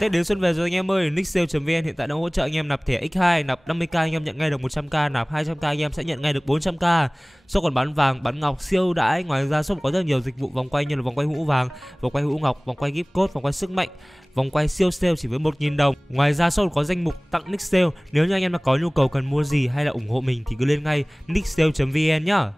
Tết đến xuân về rồi anh em ơi, nixsale.vn hiện tại đang hỗ trợ anh em nạp thẻ X2, nạp 50k anh em nhận ngay được 100k, nạp 200k anh em sẽ nhận ngay được 400k. Shop còn bán vàng, bán ngọc siêu đãi. Ngoài ra shop có rất nhiều dịch vụ vòng quay như là vòng quay hũ vàng, vòng quay hũ ngọc, vòng quay gift code, vòng quay sức mạnh, vòng quay siêu sale chỉ với 1.000 đồng. Ngoài ra shop có danh mục tặng nick sale. Nếu như anh em mà có nhu cầu cần mua gì hay là ủng hộ mình thì cứ lên ngay nixsale.vn nhá.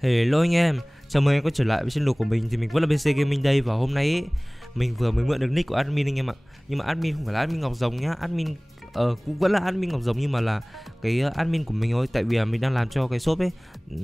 Hello anh em, chào mừng anh em quay trở lại với channel của mình thì mình vẫn là BC Gaming đây và hôm nay ấy, mình vừa mới mượn được nick của admin anh em ạ. Nhưng mà admin không phải là admin ngọc rồng nhá. Admin ờ cũng vẫn là admin ngọc rồng nhưng mà là cái ờ, admin của mình thôi. Tại vì là mình đang làm cho cái shop ấy. Uh,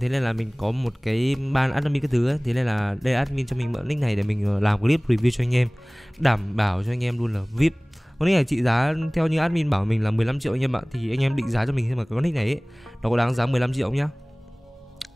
thế nên là mình có một cái ban admin cái thứ ấy. Thế nên là đây là admin cho mình mượn nick này để mình ờ, làm clip review cho anh em. Đảm bảo cho anh em luôn là vip. Con nick này trị giá theo như admin bảo mình là 15 triệu anh em ạ. Thì anh em định giá cho mình xem mà cái nick này ấy nó có đáng giá 15 triệu không nhá?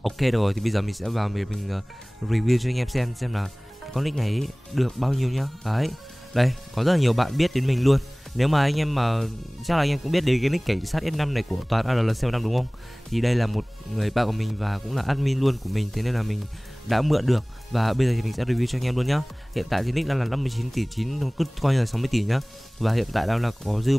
Ok rồi. Thì bây giờ mình sẽ vào để mình uh, review cho anh em xem xem là con nick này được bao nhiêu nhá. Đấy, đây, có rất là nhiều bạn biết đến mình luôn. Nếu mà anh em mà, chắc là anh em cũng biết đến cái nick cảnh sát S5 này của toàn ARLC5 đúng không? Thì đây là một người bạn của mình và cũng là admin luôn của mình, thế nên là mình đã mượn được. Và bây giờ thì mình sẽ review cho anh em luôn nhá. Hiện tại thì nick đang là 59 tỷ 9 cứ coi như là 60 tỷ nhá. Và hiện tại đang là có dư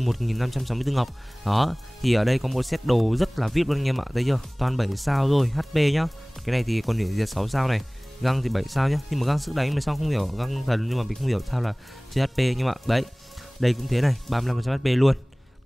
1564 ngọc. Đó, thì ở đây có một set đồ rất là vip luôn anh em ạ, thấy chưa? Toàn 7 sao rồi HP nhá. Cái này thì còn điểm diệt 6 sao này găng thì 7 sao nhá. Nhưng mà găng sức đánh mà sao không hiểu găng thần nhưng mà mình không hiểu sao là chơi HP nhưng mà đấy đây cũng thế này 35% HP luôn.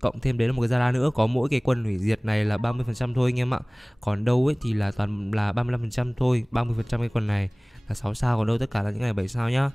Cộng thêm đấy là một cái Zara nữa có mỗi cái quân hủy diệt này là 30% thôi anh em ạ. Còn đâu ấy thì là toàn là 35% thôi 30% cái quần này là 6 sao còn đâu tất cả là những ngày 7 sao nhá.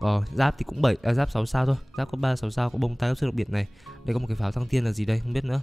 Ờ, giáp thì cũng 7 à, giáp 6 sao thôi giáp có 3 6 sao có bông tay ốc siêu đặc biệt này. Đây có một cái pháo thăng tiên là gì đây không biết nữa.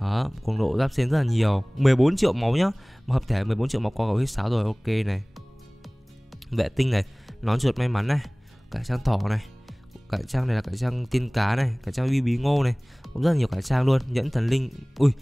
Đó cường độ giáp xến rất là nhiều. 14 triệu máu nhá. Mà hợp thể 14 triệu máu có gấu hít sáo rồi ok này vệ tinh này nón chuột may mắn này, cải trang thỏ này, cải trang này là cải trang tiên cá này, cải trang bi bí ngô này, cũng rất là nhiều cải trang luôn, nhẫn thần linh, ui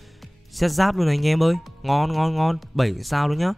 set giáp luôn này anh em ơi, ngon ngon ngon 7 sao luôn nhá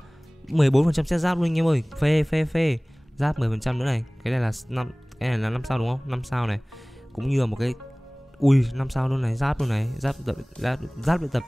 14% set giáp luôn anh em ơi, phê phê phê, giáp 10% nữa này, cái này là năm, cái này là năm sao đúng không? Năm sao này, cũng như là một cái, ui, năm sao luôn này, giáp luôn này, giáp giáp giáp luyện tập,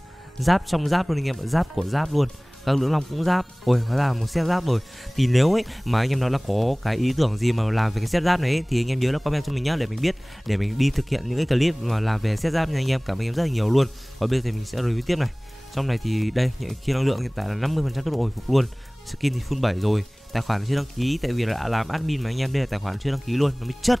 giáp trong giáp luôn anh em giáp của giáp luôn Vâng, các lưỡng long cũng giáp. Ôi hóa ra một set giáp rồi. Thì nếu ấy mà anh em đó là có cái ý tưởng gì mà làm về cái set giáp này ấy, thì anh em nhớ là comment cho mình nhá để mình biết để mình đi thực hiện những cái clip mà làm về set giáp nha anh em. Cảm ơn anh em rất là nhiều luôn. Còn bây giờ thì mình sẽ review tiếp này. Trong này thì đây khi năng lượng hiện tại là 50% tốc độ hồi phục luôn. Skin thì full 7 rồi. Tài khoản chưa đăng ký tại vì là đã làm admin mà anh em đây là tài khoản chưa đăng ký luôn nó mới chất.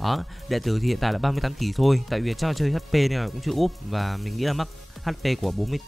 Đó đệ tử thì hiện tại là 38 tỷ thôi. Tại vì chắc là chơi hp nên là cũng chưa úp và mình nghĩ là mắc hp của 40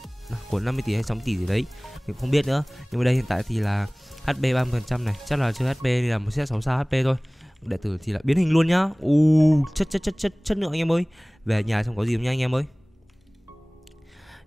của 50 tỷ hay 60 tỷ gì đấy mình không biết nữa. Nhưng mà đây hiện tại thì là hp 30% này. Chắc là chơi hp thì là một set 6 sao hp thôi. Đệ tử thì là biến hình luôn nhá. U chất chất chất chất chất lượng anh em ơi. Về nhà xong có gì không nha anh em ơi.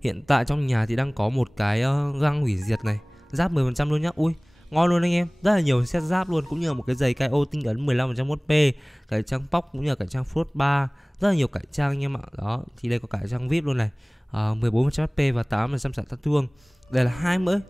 Hiện tại trong nhà thì đang có một cái ờ, uh, găng hủy diệt này. Giáp 10% luôn nhá. Ui ngon luôn anh em. Rất là nhiều set giáp luôn cũng như là một cái giày cài ô tinh ấn 15% HP cải trang póc cũng như là cải trang float 3 rất là nhiều cải trang anh em ạ. Đó thì đây có cải trang vip luôn này uh, 14% HP và 8% sản sát thương. Đây là hai mới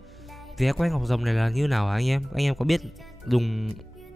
vé quay ngọc rồng này là như nào hả anh em? Anh em có biết dùng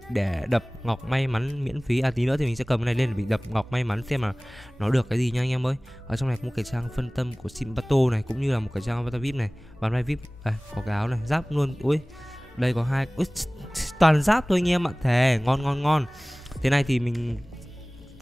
để đập ngọc may mắn miễn phí? À tí nữa thì mình sẽ cầm cái này lên để bị đập ngọc may mắn xem mà nó được cái gì nha anh em ơi. Ở trong này có một cái trang phân tâm của simbato này cũng như là một cái trang avatar vip này. Và vai vip à, có cái áo này giáp luôn. Ui đây có hai ui, toàn giáp thôi anh em ạ. Thề ngon ngon ngon. Thế này thì mình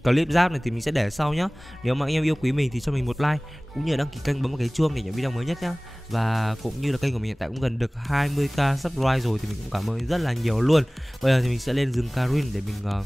clip giáp này thì mình sẽ để sau nhá. Nếu mà anh em yêu quý mình thì cho mình một like cũng như là đăng ký kênh bấm vào cái chuông để nhận video mới nhất nhá. Và cũng như là kênh của mình hiện tại cũng gần được 20k subscribe rồi thì mình cũng cảm ơn rất là nhiều luôn. Bây giờ thì mình sẽ lên rừng Karin để mình uh,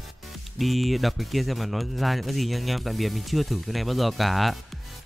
đi đập cái kia xem mà nó ra những cái gì nha anh em. Tại vì mình chưa thử cái này bao giờ cả.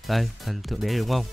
Đây thần thượng đế đúng không?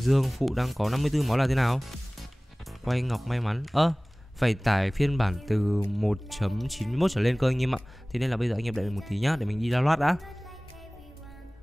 Dương phụ đang có 54 máu là thế nào? Quay ngọc may mắn. Ơ à, phải tải phiên bản từ 1.91 trở lên cơ anh em ạ. Thế nên là bây giờ anh em đợi mình một tí nhá để mình đi ra loát đã.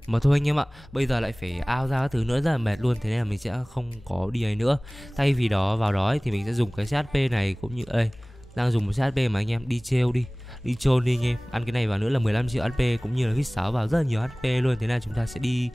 Mà thôi anh em ạ, bây giờ lại phải ao ra các thứ nữa rất là mệt luôn Thế nên là mình sẽ không có đi ấy nữa. Thay vì đó vào đó ấy, thì mình sẽ dùng cái CHP này cũng như đây Đang dùng một CHP mà anh em đi treo đi Đi trôn đi anh em. Ăn cái này vào nữa là 15 triệu HP cũng như là hit 6 vào rất là nhiều HP luôn Thế nên là chúng ta sẽ đi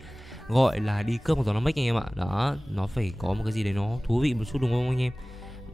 gọi là đi cướp một giòn anh em ạ. Đó, nó phải có một cái gì đấy nó thú vị một chút đúng không anh em?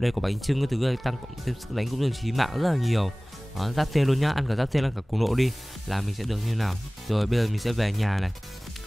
Đây có bánh trưng cái thứ tăng cộng thêm sức đánh cũng được trí mạng rất là nhiều. Đó, giáp tên luôn nhá ăn cả giáp tên ăn cả cùng độ đi là mình sẽ được như nào. Rồi bây giờ mình sẽ về nhà này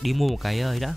đi mua một cái ơi đã.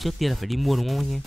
Trước tiên là phải đi mua đúng không anh em?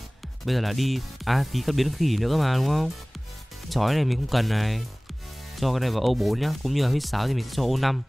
Bây giờ là đi à tí các biến khỉ nữa cơ mà đúng không? Chói này mình không cần này. Cho cái này vào ô 4 nhá cũng như là huyết sáo thì mình sẽ cho ô 5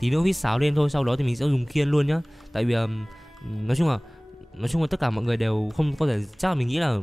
tí nữa huýt sáo lên thôi sau đó thì mình sẽ dùng khiên luôn nhá. Tại vì um, nói chung là nói chung là tất cả mọi người đều không có thể chắc là mình nghĩ là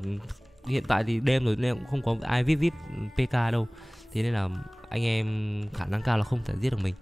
hiện tại thì đêm rồi nên cũng không có ai vip vip pk đâu. Thế nên là anh em khả năng cao là không thể giết được mình.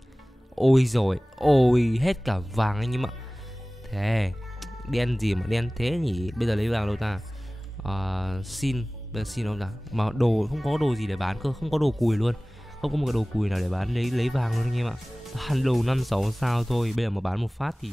Ôi rồi ôi hết cả vàng anh em ạ. Thế đen gì mà đen thế nhỉ? Bây giờ lấy vàng đâu ta? À, xin bây giờ xin đâu ta? Mà đồ không có đồ gì để bán cơ không có đồ cùi luôn. Không có một cái đồ cùi nào để bán lấy lấy vàng luôn anh em ạ. Toàn đồ năm sáu sao thôi bây giờ mà bán một phát thì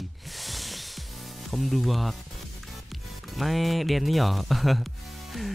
không được. Mẹ đen đấy nhở?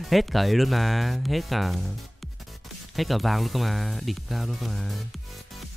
Hết cả ấy luôn mà, Hết cả Hết cả vàng luôn cơ mà, Đỉnh cao luôn cơ mà.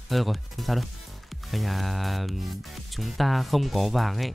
Thôi được rồi, không sao đâu. Ở nhà chúng ta không có vàng ấy,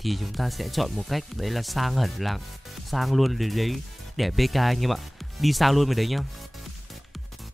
Thì chúng ta sẽ chọn một cách, Đấy là sang hẳn lặng Sang luôn để đấy, Để PK anh em ạ. Đi sang luôn với đấy nhá.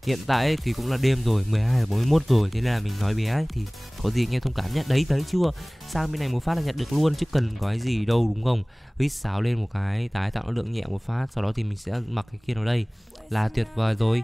Hiện tại thì cũng là đêm rồi 12 41 rồi Thế nên là mình nói bé ấy, thì có gì anh em thông cảm nhé Đấy thấy chưa Sang bên này một phát là nhận được luôn Chứ cần có cái gì đâu đúng không? Huýt sáo lên một cái Tái tạo năng lượng nhẹ một phát Sau đó thì mình sẽ mặc cái kia vào đây. Là tuyệt vời rồi.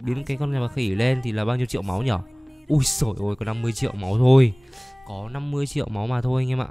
Biến cái con nhà khỉ lên thì là bao nhiêu triệu máu nhở? Ui sổi ôi có 50 triệu máu thôi. Có 50 triệu máu mà thôi anh em ạ.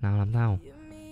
Nào làm sao?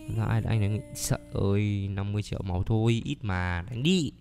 Làm sao ai anh đánh sợ ơi 50 triệu máu thôi ít mà đánh đi.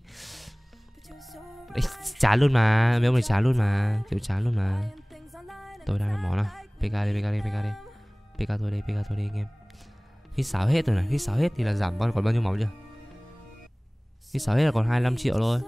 Đấy, chán luôn mà mấy ông này chán luôn mà kiểu chán luôn mà. Tôi đang làm món nào? Pk đi pk đi pk đi. Pk thôi đi pk thôi đi anh em. Khi sáu hết rồi này khi sáu hết thì là giảm bao còn bao nhiêu máu chưa? Khi sáu hết là còn 25 triệu thôi.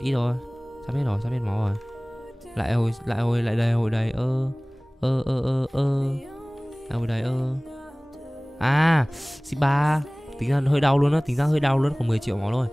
Ít thôi sắp hết rồi sắp hết máu rồi. Lại hồi lại hồi lại đây hồi đây ơ ơ ơ ơ ơ. Lại hồi đây ơ. À xí ba tính ra hơi đau luôn á tính ra hơi đau luôn còn 10 triệu máu thôi.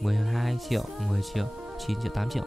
12 triệu 10 triệu. 9 triệu 8 triệu.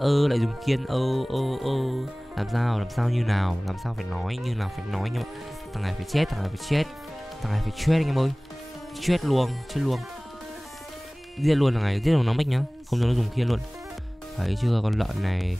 Ơ, lại dùng kiên, ơ ơ ơ, làm sao làm sao như nào, làm sao phải nói như nào phải nói nhưng mà thằng này phải chết, thằng này phải chết, thằng này phải chết anh em ơi. Chết luôn chết luôn. Giết luôn thằng này, giết luôn nó mách nhá, không cho nó dùng kia luôn. Thấy chưa, con lợn này,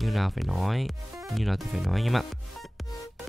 như nào phải nói, như nào thì phải nói anh em ạ.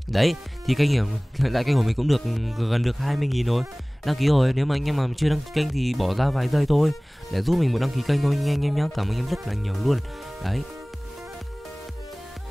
Đấy, thì kênh hiểu lại kênh của mình cũng được, gần được 20 nghìn rồi đăng ký rồi nếu mà anh em mà chưa đăng ký kênh thì bỏ ra vài giây thôi để giúp mình một đăng ký kênh thôi anh em nhé cảm ơn anh em rất là nhiều luôn. Đấy.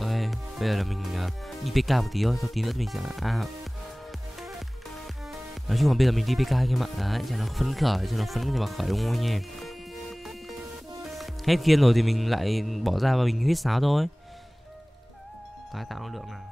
Ok bây giờ là mình uh, đi pk một tí thôi sau tí nữa thì mình sẽ à, nói chung là bây giờ mình đi pk anh em ạ. Đấy cho nó phấn khởi cho nó phấn cho mà khởi đúng không anh em? Hết kiên rồi thì mình lại bỏ ra và mình huyết sáo thôi. Tái tạo năng lượng nào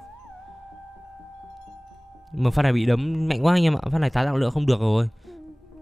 mà phát này bị đấm mạnh quá anh em ạ. Phát này tái tạo lượng không được rồi.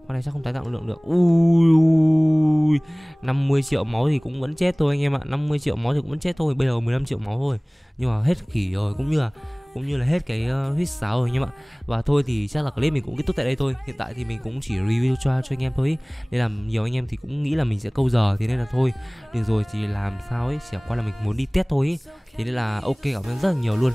Phát này chắc không tái tạo lượng được. Ui, ui 50 triệu máu thì cũng vẫn chết thôi anh em ạ. 50 triệu máu thì cũng vẫn chết thôi. Bây giờ 15 triệu máu thôi. Nhưng mà hết khỉ rồi cũng như là cũng như là hết cái uh, huyết sáo rồi anh em ạ. Và thôi thì chắc là clip mình cũng kết thúc tại đây thôi. Hiện tại thì mình cũng chỉ review cho cho anh em thôi nên là nhiều anh em thì cũng nghĩ là mình sẽ câu giờ thế nên là thôi. Được rồi thì làm sao ấy chỉ qua là mình muốn đi test thôi ý. thế nên là ok cảm ơn rất là nhiều luôn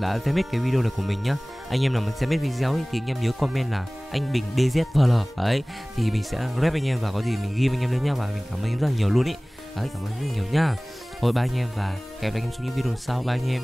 đã xem hết cái video này của mình nhá. Anh em nào mà xem hết video ấy, thì anh em nhớ comment là anh bình dzvl đấy, thì mình sẽ rep anh em và có gì mình ghi anh em lên nhá và mình cảm ơn anh em rất là nhiều luôn ý. Đấy, cảm ơn rất là nhiều nhá. Thôi ba anh em và hẹn gặp anh em trong những video sau. Ba anh em.